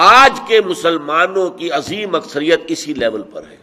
आज के मुसलमानों की अजीम अक्सरियत इसी लेवल पर है।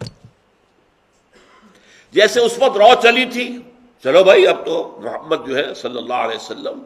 जैसे उस वक्त रौ चली थी, चलो भाई, अब तो मोहम्मद जो है, सल्लल्लाहु अलैहि वसल्लम,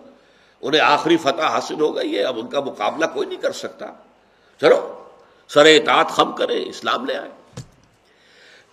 उन्हें आखिरी फतह हासिल हो गई है, अब उनका मुकाबला कोई नहीं कर सकता। चलो, सरे इतात खम करें, इस्लाम ले आए।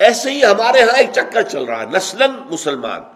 ऐसे ही हमारे यहाँ एक चक्कर चल रहा है, नस्लन मुसलमान।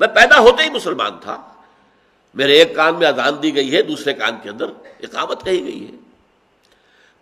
मैं पैदा होते ही मुसलमान था। मेरे एक कान में अजान दी गई है, दूसरे कान के अंदर इकामत कही गई है।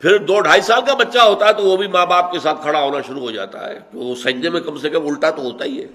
फिर दो ढाई साल का बच्चा होता है तो वो भी माँ बाप के साथ खड़ा होना शुरू हो जाता है। तो वो सजने में कम से कम उल्टा तो होता ही है।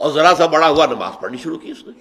और जरा सा बड़ा हुआ, नमाज़ पढ़नी शुरू की उसने।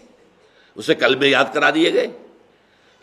उसे कल में याद करा दिए गए।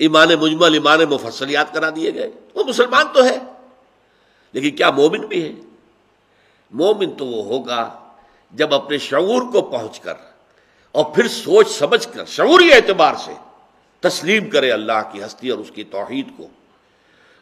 ईमान मुजमल ईमान मुफसल याद करा दिए गए। वो मुसलमान तो है। लेकिन क्या मोमिन भी है? मोमिन तो वो होगा जब अपने शूर को पहुंचकर और फिर सोच समझ कर शूरी एतबार से तस्लीम करे अल्लाह की हस्ती और उसकी तोहहीद को।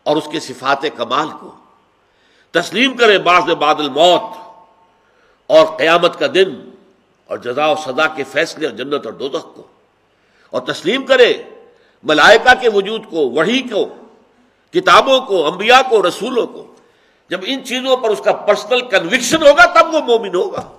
और उसके सिफात कमाल को। तस्लीम करे बाज बादल मौत और क़यामत का दिन और जजा सदा के फैसले और जन्नत और दोदख को। और तस्लीम करे मलाइका के वजूद को, वही को, किताबों को, अंबिया को, रसूलों को। जब इन चीज़ों पर उसका पर्सनल कन्विक्शन होगा, तब वो मोमिन होगा।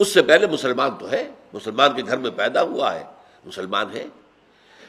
उससे पहले मुसलमान तो है, मुसलमान के घर में पैदा हुआ है, मुसलमान है।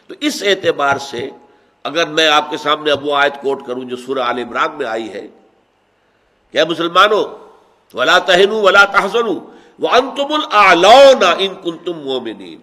तो इस एतबार से अगर मैं आपके सामने अब वो आयत कोट करूँ जो सूर्य आल इमरान में आई है, क्या मुसलमानों, वला तहनु वला तहसनु वो अंतुमुल आलौना इन कुन तुम मोमिन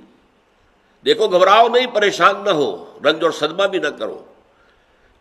देखो, घबराओ नहीं, परेशान ना हो रंज और सदमा भी ना करो।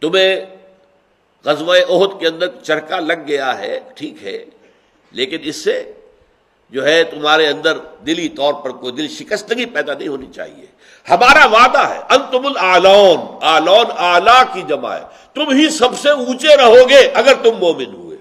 तुम्हें गजब ओहद के अंदर चरका लग गया है, ठीक है, लेकिन इससे जो है तुम्हारे अंदर दिली तौर पर कोई दिल शिकस्तगी पैदा नहीं होनी चाहिए। हमारा वादा है, अंतुमुल आलौन आलौन आला की जमा है तुम ही सबसे ऊँचे रहोगे अगर तुम मोमिन हुए।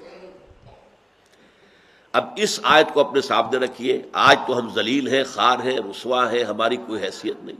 अब इस आयत को अपने सामने रखिए। आज तो हम जलील हैं, खार हैं, रसवा हैं, हमारी कोई हैसियत नहीं।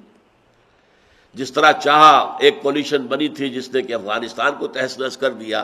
जिस तरह चाह एक कोलिशन बनी थी जिसने कि अफ़गानिस्तान को तहस नहस कर दिया,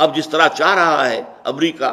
अब जिस तरह चाह रहा है अमरीका,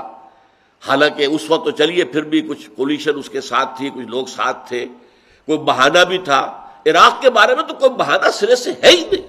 हालाँकि उस वक्त तो चलिए, फिर भी कुछ कोलिशन उसके साथ थी, कुछ लोग साथ थे, कोई बहाना भी था इराक के बारे में तो कोई बहाना सिरे से है ही नहीं।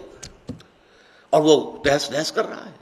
और वो तहस नहस कर रहा है।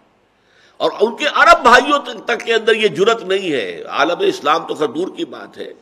और उनके अरब भाइयों तक के अंदर ये ज़रूरत नहीं है। आलम इस्लाम तो खैर दूर की बात है।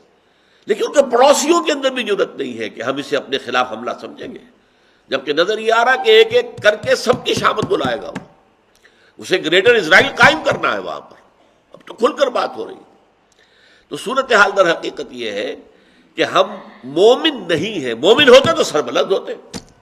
लेकिन उनके पड़ोसियों के अंदर भी ज़रूरत नहीं है कि हम इसे अपने खिलाफ हमला समझेंगे। जबकि नज़र ये आ रहा कि एक एक करके सबकी शामत बुलाएगा उसे ग्रेटर इसराइल कायम करना है वहाँ पर। अब तो खुलकर बात हो रही तो सूरत हाल दर हकीकत यह है कि हम मोमिन नहीं है। मोमिन होते तो सरबलंद होते।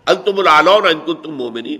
अंतुमुल आलौन अंकुल तुम मोमिनी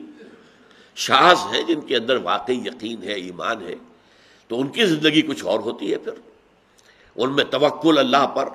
शाहज है जिनके अंदर वाकई यकीन है, ईमान है। तो उनकी ज़िंदगी कुछ और होती है फिर। उनमें तवक्ल अल्लाह पर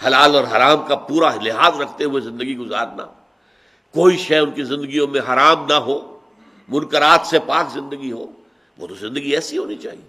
हलाल और हराम का पूरा लिहाज रखते हुए ज़िंदगी गुजारना। कोई शय उनकी जिंदगियों में हराम ना हो। मुनकरात से पाक ज़िंदगी हो। वो तो ज़िंदगी ऐसी होनी चाहिए।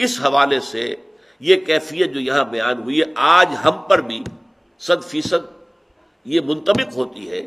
इस हवाले से ये कैफियत जो यहाँ बयान हुई है, आज हम पर भी सद फ़ीसद ये मुंतबिक होती है।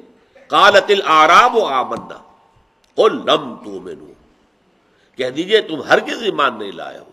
कालतिल आराम व आमन्ना ओ लम तू मेनू कह दीजिए, तुम हर किस ईमान नहीं लाए हो।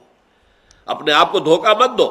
अपने आप को धोखा मत दो।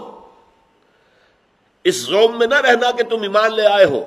इस जोम में ना रहना कि तुम ईमान ले आए हो,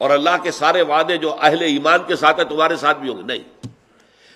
और अल्लाह के सारे वादे जो अहले ईमान के साथ है, तुम्हारे साथ भी होंगे। नहीं।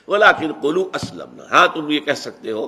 बोला कि कोलू असलम हाँ तुम ये कह सकते हो,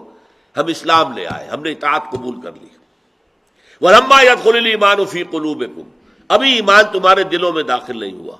हम इस्लाम ले आए, हमने इतात कबूल कर ली। वरम्मा या खुल ईमान फ़ी कलूब अभी ईमान तुम्हारे दिलों में दाखिल नहीं हुआ।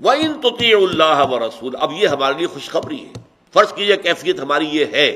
वह इन तुल्लाह व रसूल। अब ये हमारे लिए खुशखबरी है। फ़र्ज़ कीजिए कैफियत हमारी ये है।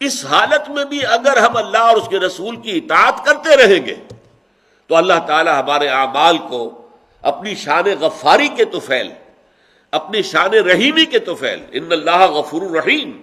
इस हालत में भी अगर हम अल्लाह और उसके रसूल की इतात करते रहेंगे तो अल्लाह ताला हमारे अमाल को अपनी शान गफ्फारी के तुफैल, अपनी शान रहीमी के तुफैल इन अल्लाह गफूर रहीम।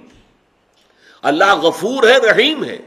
अल्लाह गफूर है, रहीम है।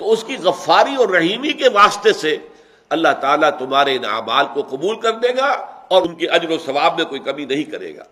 तो उसकी गफ्फारी और रहीमी के वास्ते से अल्लाह ताला तुम्हारे इन अमाल को कबूल कर देगा और उनके अजर सवाब में कोई कमी नहीं करेगा।